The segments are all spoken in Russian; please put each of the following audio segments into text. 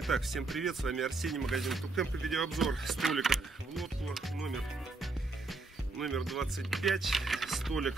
Итак, всем привет, с вами Арсений, магазин Тукэмп и видеообзор столика в лодку номер, номер 25. Столик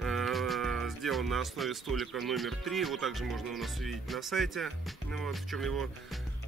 э, сделан на основе столика номер 3, его также можно у нас увидеть на сайте. Ну, вот, в чем его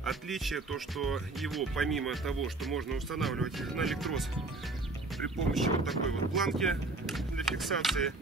отличие, то что его помимо того, что можно устанавливать на электрос при помощи вот такой вот планки для фиксации,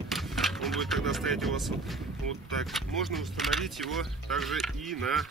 он будет тогда стоять у вас вот, вот так, можно установить его также и на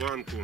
банку.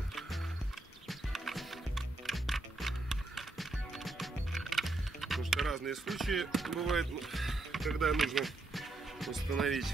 Потому что разные случаи бывают, ну, когда нужно установить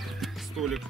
столик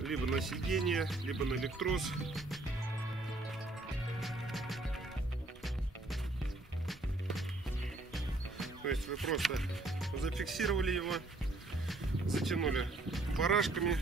либо на сиденье, либо на электрос. То есть вы просто зафиксировали его, затянули барашками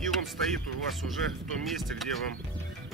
и он стоит у вас уже в том месте, где вам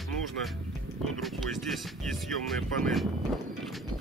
нужно под рукой. Здесь есть съемная панель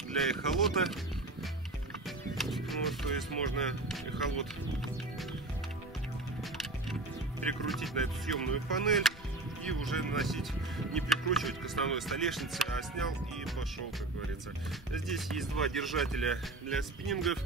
для эхолота. Вот, то есть можно эхолот прикрутить на эту съемную панель и уже наносить, не прикручивать к основной столешнице, а снял и пошел, как говорится. Здесь есть два держателя для спиннингов.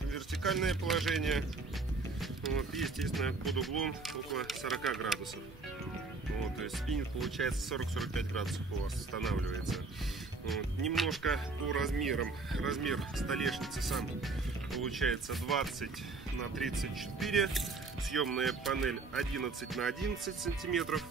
Вертикальное положение вот, и, естественно, под углом около 40 градусов. Вот, то есть спиннинг получается 40-45 градусов у вас устанавливается. Вот, немножко по размерам. Размер столешницы сам получается 20 на 34. Съемная панель 11 на 11 сантиметров.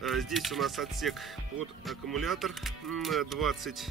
Э, здесь у нас отсек под аккумулятор 20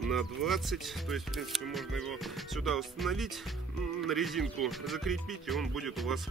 на 20. То есть, в принципе, можно его сюда установить на резинку закрепить, и он будет у вас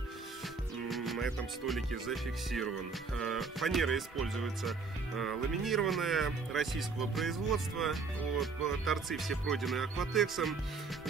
на этом столике зафиксирован. Э, фанера используется э, ламинированная, российского производства. Вот, торцы все пройдены акватексом,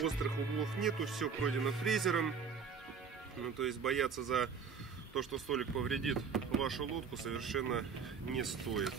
острых углов нету, все пройдено фрезером. Ну, то есть бояться за то, что столик повредит вашу лодку, совершенно не стоит.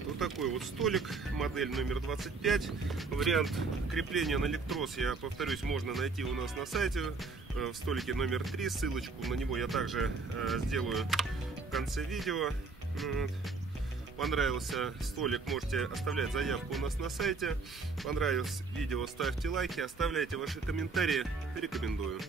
Вот, вот такой вот столик, модель номер 25. Вариант крепления на электрос, я повторюсь, можно найти у нас на сайте э, в столике номер 3. Ссылочку на него я также э, сделаю в конце видео. Вот. Понравился столик, можете оставлять заявку у нас на сайте. Понравилось видео, ставьте лайки, оставляйте ваши комментарии. Рекомендую.